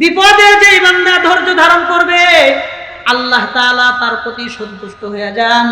বিপদে যে বান্দা ধৈর্য ধারণ করবে, আল্লাহ তাআলা তার প্রতি সন্তুষ্ট হয়ে যান।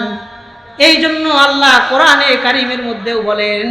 এই জন্য আল্লাহ কোরআনে কারিমের মধ্যেও বলেন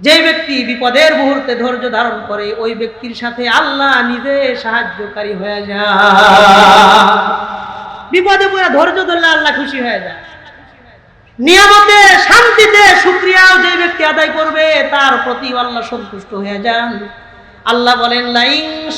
যে ব্যক্তি বিপদের মুহূর্তে ধৈর্য ধারণ করে, ওই ব্যক্তির সাথে আল্লাহ নিজে সাহায্যকারী হয়ে যায় বিপদে পড়ে ধৈর্য ধরলে আল্লাহ খুশি হয়ে যায় নিয়ামতে, শান্তিতে শুক্রিয়াও যে ব্যক্তি আদায় করবে, তার প্রতি আল্লাহ সন্তুষ্ট হয়ে যান। আল্লাহ বলেন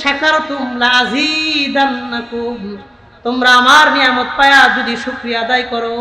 শাকারতুম লাযীদান্নাকুম তোমরা আমার নিয়ামত পায়া যদি শুক্রিয়া আদায় করো,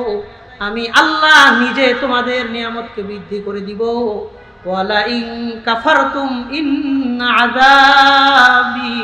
আমি আল্লাহ নিজে তোমাদের নিয়ামতকে বৃদ্ধি করে দিব। ওয়ালা ইন কাফারতুম ইন্না আযাবি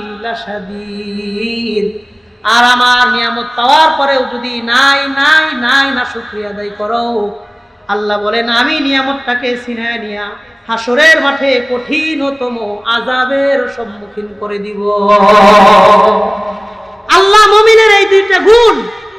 আর আমার নিয়ামত পাওয়ার পরেও যদি নাই নাই নাই, না শুক্রিয়া আদায় করো, আল্লাহ বলেন, আমি নিয়ামতটাকে ছিনায় নিয়া হাসরের মাঠে কঠিনতম আজাবের সম্মুখীন করে দিব। আল্লাহ মমিনের এই দুইটা গুণ,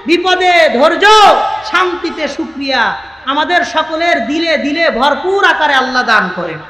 বিপদে ধৈর্য, শান্তিতে শুক্রিয়া আমাদের সকলের দিলে দিলে ভরপুর আকারে আল্লাহ দান করেন।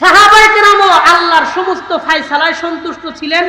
সাহাবাই কেরামও আল্লাহর সমস্ত ফাইসালায় সন্তুষ্ট ছিলেন।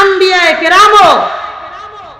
আম্বিয়ায়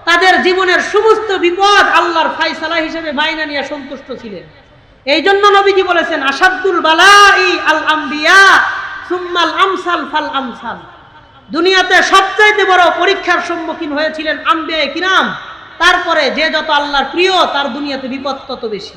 তাদের জীবনের সমস্ত বিপদ আল্লাহর ফাইসালা হিসেবে মাইনা নিয়ে সন্তুষ্ট ছিলেন। এই জন্য নবীজি বলেছেন আসাদুল আমসাল ফাল আমসাল। দুনিয়াতে সবচাইতে বড় পরীক্ষার সম্মুখীন হয়েছিলেন আম্বিয়া কিরাম। তারপরে যে যত আল্লাহর প্রিয়, তার দুনিয়াতে বিপদ তত বেশি।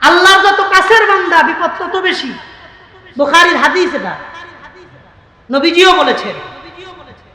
আল্লাহর যত কাছের বান্দা, বিপদ তত বেশি। বুখারীর হাদিস এটা। নবীজিও বলেছেন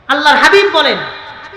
আল্লাহর হাবিব বলেন,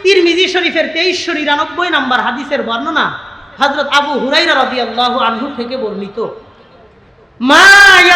তিরমিজি শরীফের তেইশশো নিরানব্বই নাম্বার হাদিসের বর্ণনা হজরত আবু হুরাইরা রাদিয়াল্লাহু আনহু থেকে বর্ণিত। মালিহি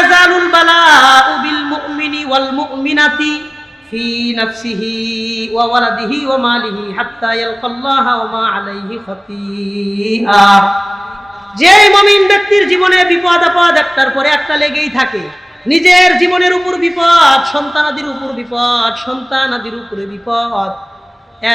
যে মুমিন ব্যক্তির জীবনে বিপদ আপদ একটার পরে একটা লেগেই থাকে নিজের জীবনের উপর বিপদ, সন্তানাদির উপর বিপদ, সন্তানাদির উপরে বিপদ।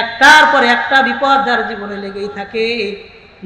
একটার পর একটা বিপদ যার জীবনে লেগেই থাকে।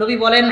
নবী বলেন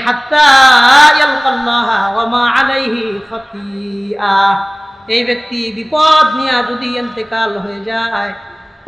এই ব্যক্তি বিপদ নিয়ে যদি ইন্তেকাল হয়ে যায়,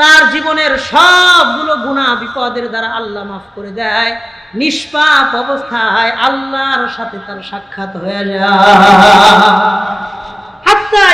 তার জীবনের সবগুলো গুণা বিপদের দ্বারা আল্লাহ মাফ করে দেয়। নিষ্পাপ অবস্থায় আল্লাহর সাথে তার সাক্ষাৎ হয়ে যায় হাত্তা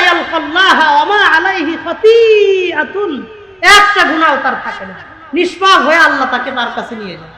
ইয়ালকাল্লাহা ওয়া মা আলাইহি খাতিয়াতুন একটা গুনাহ তার থাকে না। নিষ্পাপ হয়ে আল্লাহ তাকে তার কাছে নিয়ে যায়।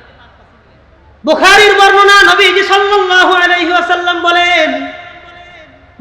বুখারীর বর্ণনা নবীজি সাল্লাল্লাহু আলাইহি ওয়াসাল্লাম বলেন,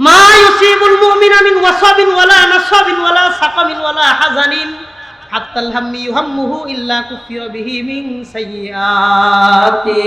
মা ইউসিবুল মুমিনা মিন ওয়াসাবিন ওয়ালা নাসাবিন ওয়ালা সাকামিন ওয়ালা হাত্তাল হাম্মি ইউহাম্মুহু ইল্লা কুফিরা বিহি মিন সাইয়্যাতি।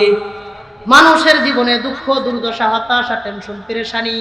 মানুষের জীবনে দুঃখ, দুর্দশা, হতাশা, টেনশন, পেরেশানি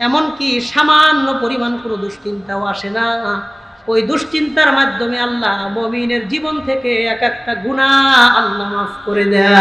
এমনকি সামান্য পরিমাণ কোনো দুশ্চিন্তাও আসে না। ওই দুশ্চিন্তার মাধ্যমে আল্লাহ মমিনের জীবন থেকে এক একটা গুণা আল্লাহ মাফ করে দেয়।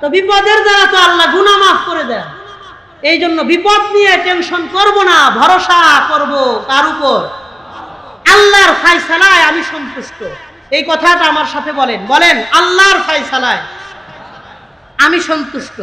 তো বিপদের দ্বারা তো আল্লাহ গুণা মাফ করে দেয়। এই জন্য বিপদ নিয়ে টেনশন করব না, ভরসা করব কার উপর। আল্লাহর ফাইসালায় আমি সন্তুষ্ট। এই কথাটা আমার সাথে বলেন। বলেন, আল্লাহর ফাইসালায় আমি সন্তুষ্ট।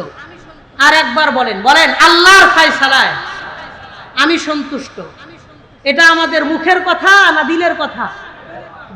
আর একবার বলেন বলেন, আল্লাহর ফাইসালায় আমি সন্তুষ্ট। এটা আমাদের মুখের কথা না দিলের কথা?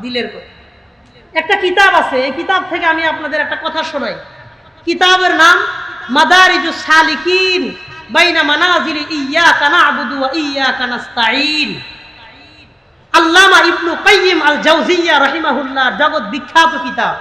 দিলের কথা। একটা কিতাব আছে, এই কিতাব থেকে আমি আপনাদের একটা কথা শোনাই। কিতাবের নাম মাদারিজুস সালিকিন বাইনা মানাজিল ইয়্যাকা না'বুদু ওয়া ইয়্যাকা নাস্তাঈন। আল্লামা ইবনু কাইয়িম আল জাওজিয়া রাহিমাহুল্লাহ, জগৎ বিখ্যাত কিতাব।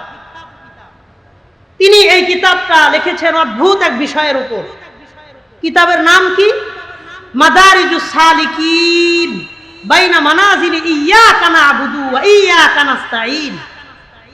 তিনি এই কিতাবটা লিখেছেন অদ্ভুত এক বিষয়ের উপর। কিতাবের নাম কি? মাদারিজুস সালিকিন। বাইনা মানাজিল ইয়্যাকা না'বুদু ওয়া ইয়্যাকা নাস্তাঈন।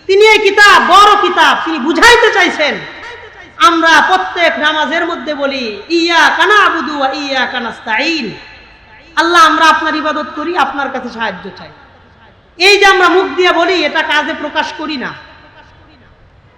তিনি এই কিতাব বড় কিতাব, তিনি বুঝাইতে চাইছেন। আমরা প্রত্যেক নামাজের মধ্যে বলি ইয়া কানা আবুদু ইয়া কানাস্তাইন আল্লাহ, আমরা আপনার ইবাদত করি, আপনার কাছে সাহায্য চাই। এই যে আমরা মুখ দিয়ে বলি, এটা কাজে প্রকাশ করি না।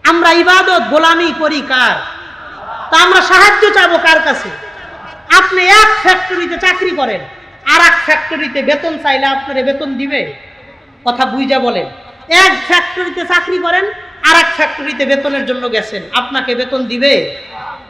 আমরা ইবাদত গোলামি করি কার? তা আমরা সাহায্য চাবো কার কাছে? আপনি এক ফ্যাক্টরিতে চাকরি করেন আর এক ফ্যাক্টরিতে বেতন চাইলে আপনার বেতন দিবে। কথা বুঝা বলেন। এক ফ্যাক্টরিতে চাকরি করেন আর এক ফ্যাক্টরিতে বেতনের জন্য গেছেন, আপনাকে বেতন দিবে?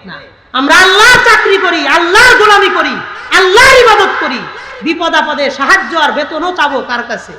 না। আমরা আল্লাহ চাকরি করি, আল্লাহর গোলামি করি, আল্লাহর ইবাদত করি। বিপদ আপদে সাহায্য আর বেতনও চাবো কার কাছে?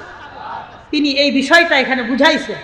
তিনি এই বিষয়টা এখানে বুঝাইছেন।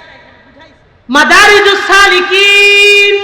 সালিকিন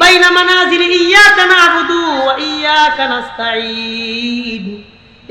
বাইনা মানাজিল ইয়াকা নাবুদু ওয়া ইয়াকা নাস্তাঈন।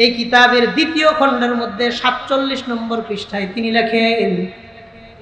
এই কিতাবের দ্বিতীয় খণ্ডের মধ্যে সাতচল্লিশ নম্বর পৃষ্ঠায় তিনি লেখেন,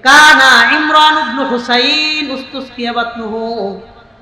কানা ইমরান ইবনু হুসাইন উস্তুসকিয়া বাতনুহু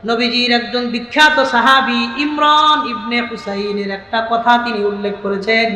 নবীজির একজন বিখ্যাত সাহাবী ইমরান ইবনে হুসাইনের একটা কথা তিনি উল্লেখ করেছেন,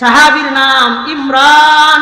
সাহাবীর নাম ইমরান,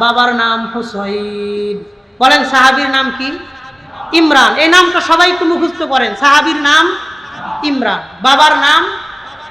বাবার নাম হুসাইন। বলেন, সাহাবীর নাম কি? ইমরান। এই নামটা সবাই একটু মুখস্থ করেন। সাহাবীর নাম ইমরান। বাবার নাম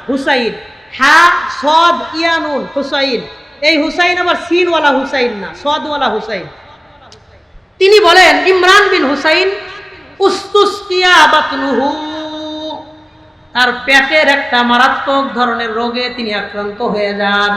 হুসাইন। হা, সদ ইয়ানুন হুসাইন। এই হুসাইন আবার সিনওয়ালা হুসাইন না, সদওয়ালা হুসাইন। তিনি বলেন, ইমরান বিন হুসাইন উস্তুসকিয়া তার পেটের একটা মারাত্মক ধরনের রোগে তিনি আক্রান্ত হয়ে যান।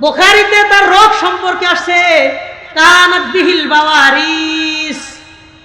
বোখারিতে তার রোগ সম্পর্কে আসছে।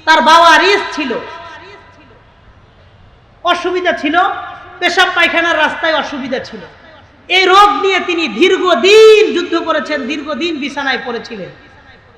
তার বাওয়ারিস ছিল। অসুবিধা ছিল। পেশাব পায়খানার রাস্তায় অসুবিধা ছিল। এই রোগ নিয়ে তিনি দীর্ঘদিন যুদ্ধ করেছেন, দীর্ঘদিন বিছানায় পড়েছিলেন।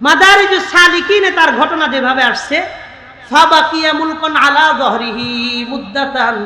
মাদারিজু সালিকিনে তার ঘটনা যেভাবে আসছে, ফাবাকিয়া মুলকন আলা জহরিহি মুদ্দাতান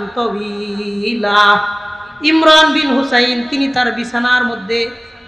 ইমরান বিন হুসাইন, তিনি তার বিছানার মধ্যে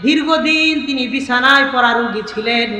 দীর্ঘদিন তিনি বিছানায় পড়া রোগী ছিলেন।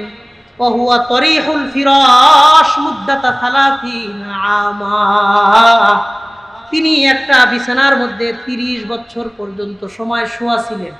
তিনি একটা বিছানার মধ্যে তিরিশ বছর পর্যন্ত সময় শোয়া ছিলেন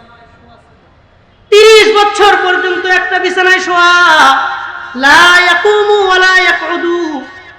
তিরিশ বছর পর্যন্ত একটা বিছানায় শোয়া।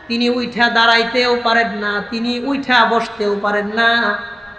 তিনি উইঠা দাঁড়াইতেও পারেন না, তিনি উঠা বসতেও পারেন না।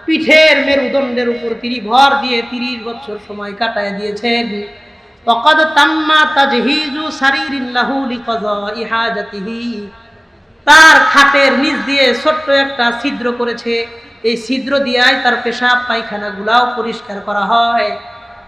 পিঠের মেরুদণ্ডের উপর তিনি ভর দিয়ে তিরিশ বছর সময় কাটায় দিয়েছেন। وقد تم تجهيز سرير له لقضاء حاجته তার খাটের নিচ দিয়ে ছোট্ট একটা ছিদ্র করেছে এই ছিদ্র দিয়াই তার পেশাব পায়খানা গুলাও পরিষ্কার করা হয়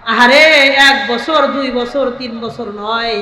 আহারে এক বছর দুই বছর তিন বছর নয়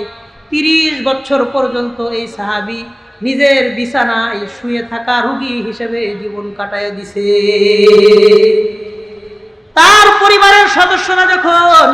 তিরিশ বছর পর্যন্ত এই সাহাবি নিজের বিছানায় শুয়ে থাকা রুগী হিসেবে জীবন কাটায় দিছে তার পরিবারের সদস্যরা যখন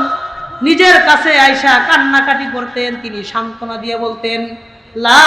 নিজের কাছে আয়সা কান্নাকাটি করতেন, তিনি সান্ত্বনা দিয়ে বলতেন, লা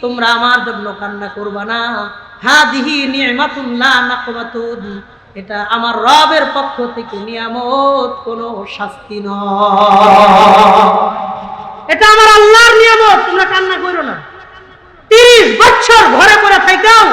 তোমরা আমার জন্য কান্না করবা না। হাদিহি নিয়মাতুল্লাহ নাকমাতুন এটা আমার রবের পক্ষ থেকে নিয়ামত, কোনো শাস্তি নয়। এটা আমার আল্লাহর নিয়ামত, তোমরা কান্না করো না। তিরিশ বছর ঘরে করে থাইকাও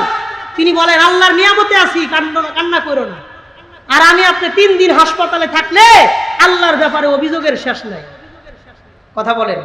তিনি বলেন, আল্লাহর নিয়ামতে আসি কান্না কান্না করো না। আর আমি আপনি তিন দিন হাসপাতালে থাকলে আল্লাহর ব্যাপারে অভিযোগের শেষ নাই। কথা বলেন।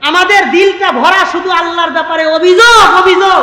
আমাদের দিলটা ভরা শুধু আল্লাহর ব্যাপারে অভিযোগ অভিযোগ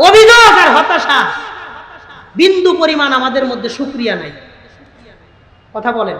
অভিযোগ আর হতাশা। বিন্দু পরিমাণ আমাদের মধ্যে সুক্রিয়া নাই। কথা বলেন।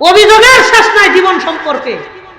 অভিযোগের শেষ নাই জীবন সম্পর্কে।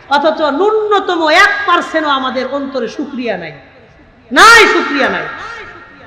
অথচ ন্যূনতম এক পার্সেন্টও আমাদের অন্তরে সুক্রিয়া নাই। নাই সুক্রিয়া নাই।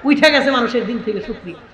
উঠে গেছে মানুষের দিন থেকে সুক্রিয়া।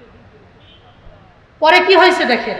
পরে কি হয়েছে দেখেন?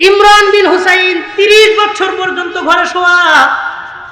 ইমরান বিন হুসাইন তিরিশ বছর পর্যন্ত ঘরে শোয়া।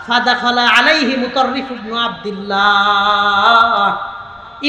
ফাদা খালা আলাইহি মুতাররিফ ইবনু আব্দুল্লাহ।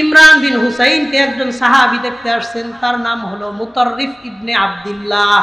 ইমরান বিন হুসাইনকে একজন সাহাবি দেখতে আসছেন, তার নাম হলো মুতাররিফ ইবনে আব্দুল্লাহ।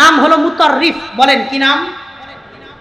নাম হলো মুতাররিফ, বলেন কি নাম?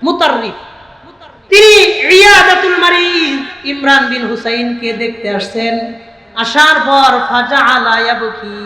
মুতাররিফ। তিনি রিয়াদাতুল মারিদ, ইমরান বিন হুসাইনকে দেখতে আসছেন। আসার পর ফাজা আলা ইয়াবকি।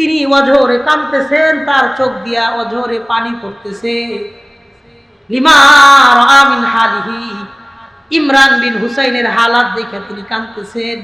তিনি অঝরে কাঁদতেছেন, তার চোখ দিয়া অঝরে পানি পড়তেছে। লিমার আমিন হালিহি, ইমরান বিন হুসাইনের হালাত দেখে তিনি কাঁদতেছেন।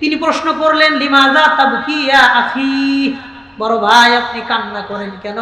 তিনি প্রশ্ন করলেন, লিমা লিমাজা তাবকিয়া আখি? বড় ভাই, আপনি কান্না করেন কেন?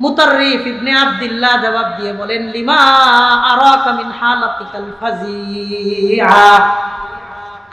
মুতাররিফ ইবনে আব্দুল্লাহ জবাব দিয়ে বলেন, লিমা আরাকা মিন হালাতিকাল ফাজিআ।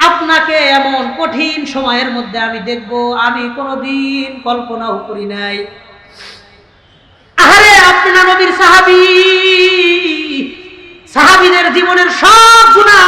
আপনাকে এমন কঠিন সময়ের মধ্যে আমি দেখব, আমি কোনোদিন কল্পনাও করি নাই। আরে আপনি না নবীর সাহাবি। সাহাবিদের জীবনের সব গুণা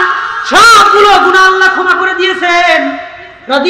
সবগুলো গুণা আল্লাহ ক্ষমা করে দিয়েছেন। রাদু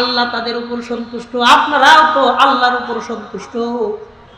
আল্লাহ তাদের উপর সন্তুষ্ট, আপনারাও তো আল্লাহর উপর সন্তুষ্ট।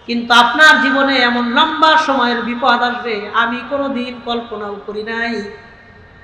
কিন্তু আপনার জীবনে এমন লম্বা সময়ের বিপদ আসবে, আমি কোনোদিন কল্পনাও করি নাই।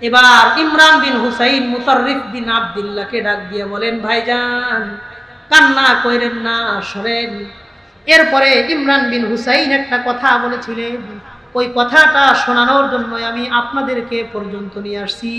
এবার ইমরান বিন হুসাইন মুতারিফ বিন আবদুল্লাহকে ডাক দিয়ে বলেন, ভাইজান, কান্না কইরেন না, সরেন। এরপরে ইমরান বিন হুসাইন একটা কথা বলেছিলেন, ওই কথাটা শোনানোর জন্য আমি আপনাদেরকে পর্যন্ত নিয়ে আসছি।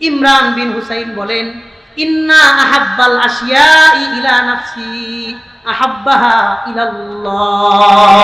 ইমরান বিন হুসাইন বলেন, ইন্না আহাব্বাল আসিয়া ইলা নাফসি, আহাব্বাহা ইলাল্লাহ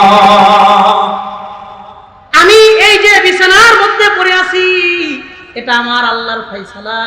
আমি এই যে বিছানার মধ্যে পড়ে আছি এটা আমার আল্লাহর ফাইসালা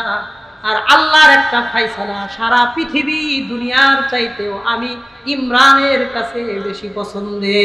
আর আল্লাহর একটা ফাইসালা সারা পৃথিবী দুনিয়ার চাইতেও আমি ইমরানের কাছে বেশি পছন্দে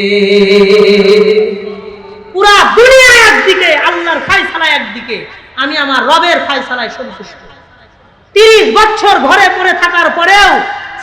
পুরা দুনিয়া একদিকে, আল্লাহর ফাইসালা একদিকে। আমি আমার রবের ফাইসালায় সন্তুষ্ট। তিরিশ বছর ঘরে পড়ে থাকার পরেও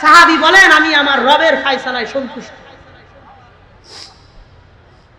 সাহাবি বলেন, আমি আমার রবের ফাইসালায় সন্তুষ্ট।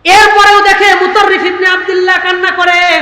এরপরেও দেখে মুতাররিফ ইবনে আব্দুল্লাহ কান্না করেন।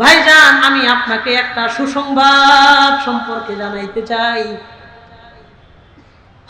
ভাইজান, আমি আপনাকে একটা সুসংবাদ সম্পর্কে জানাইতে চাই।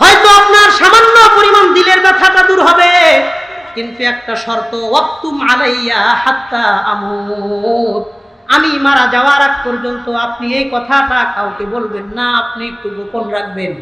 হয়তো আপনার সামান্য পরিমাণ দিলের ব্যথাটা দূর হবে, কিন্তু একটা শর্ত, ওয়াক্তুম আলাইয়া হাত্তা আমুত। আমি মারা যাওয়ার আগ পর্যন্ত আপনি এই কথাটা কাউকে বলবেন না, আপনি একটু গোপন রাখবেন।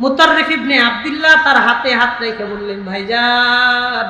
মুতাররিফ ইবনে আব্দুল্লাহ তার হাতে হাত রেখে বললেন, ভাইজান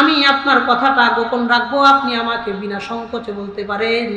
আমি আপনার কথাটা গোপন রাখব, আপনি আমাকে বিনা সংকোচে বলতে পারেন।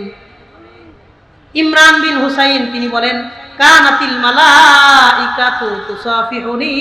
ইমরান বিন হুসাইন, তিনি বলেন, কানাতিল মালাইকাতু তুসাফিহুনি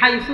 হাইসু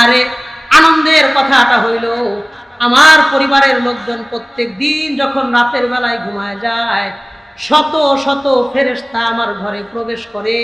আরে আনন্দের কথাটা হইল, আমার পরিবারের লোকজন প্রত্যেক দিন যখন রাতের বেলায় ঘুমায় যায়, শত শত ফেরেশতা আমার ঘরে প্রবেশ করে।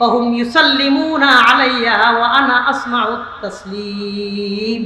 فهم يسلمون আলাইয়া ওয়া আনা আসমাউ তাসলিম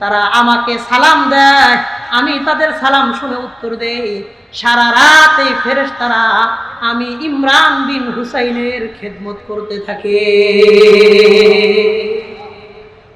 তারা আমাকে সালাম দেয় আমি তাদের সালাম শুনে উত্তর দেই সারা রাত এই ফেরেশতারা আমি ইমরান বিন হুসাইনের খেদমত করতে থাকে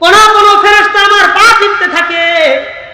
কোন কোন ফেরেশতা আমার পা টিপতে থাকে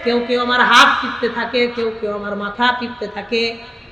কেউ কেউ আমার হাত টিপতে থাকে কেউ কেউ আমার মাথা টিপতে থাকে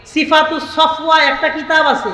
সিফাতুস সফওয়া একটা কিতাব আছে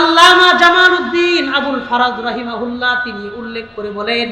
আল্লামা জামাল উদ্দিন আবুল ফারাজ রাহিমাহুল্লাহ তিনি উল্লেখ করে বলেন,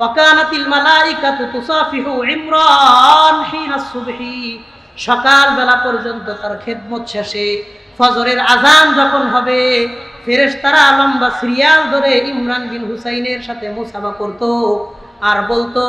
ওয়াকানাতিল মালাইকাতু তুসাফিহু ইমরান হিনা সুবহি। সকাল বেলা পর্যন্ত তার খেদমত শেষে ফজরের আজান যখন হবে, ফেরেশতারা লম্বা সিরিয়াল ধরে ইমরান বিন হুসাইনের সাথে মুসাফা করত আর বলতো,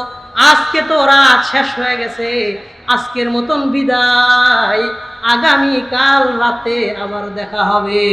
আজকে তো রাত শেষ হয়ে গেছে, আজকের মতন বিদায়। আগামী কাল রাতে আবার দেখা হবে।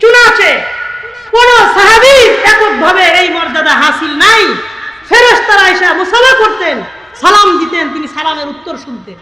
চুনা আছে। কোন সাহাবি এককভাবে এই মর্যাদা হাসিল নাই। ফেরেশতারা এসে মুসাফা করতেন, সালাম দিতেন, তিনি সালামের উত্তর শুনতেন।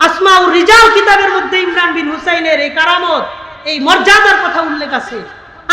আসমাউর রিজাল কিতাবের মধ্যে ইমরান বিন হুসাইনের এই কারামত, এই মর্যাদার কথা উল্লেখ আছে।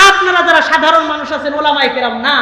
আপনারা যারা সাধারণ মানুষ আছেন ওলামাই কেরাম না।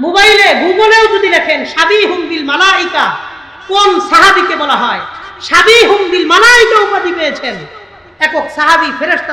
মোবাইলে, গুগলেও যদি লেখেন সাবি হুমবিল মালাইকা, কোন সাহাবিকে বলা হয়? উপাধি পেয়েছেন। একক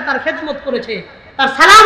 তার করেছে, তার সালাম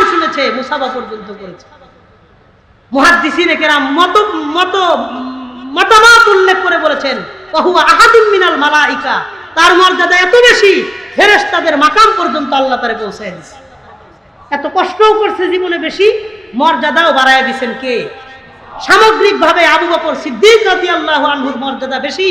মুসাফা পর্যন্ত করেছে। মত মত, মতামত উল্লেখ করে বলেছেন তার মর্যাদা এত বেশি, ফেরেশতাদের মাকাম পর্যন্ত আল্লাহ তারে পৌঁছায় এত কষ্টও করছে জীবনে বেশি, মর্যাদাও বাড়ায় দিছেন কে? সামগ্রিকভাবে আবু বকর সিদ্দিক মর্যাদা বেশি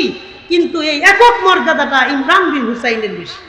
কিন্তু এই একক মর্যাদাটা ইমরান বিন হুসাইনের বেশি।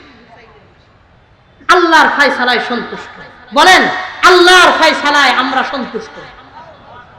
আল্লাহর ফায়সালায় সন্তুষ্ট। বলেন, আল্লাহর ফায়সালায় আমরা সন্তুষ্ট।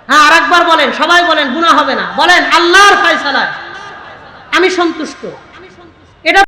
হ্যাঁ আর একবার বলেন, সবাই বলেন গুণা হবে না। বলেন, আল্লাহর ফায়সালায় আমি সন্তুষ্ট।